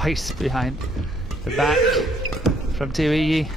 twice behind the back from Teo Ee Yi.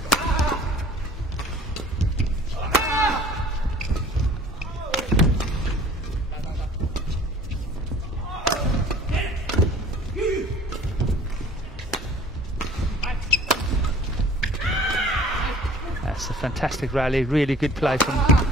That's a fantastic rally, really good play from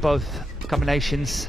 both combinations.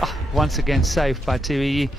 Ah, once again saved by Teo Ee Yi.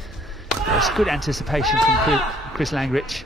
There's good anticipation from Chris Langridge.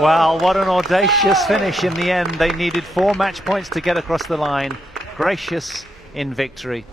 Well, what an audacious finish in the end. They needed four match points to get across the line. Gracious in victory.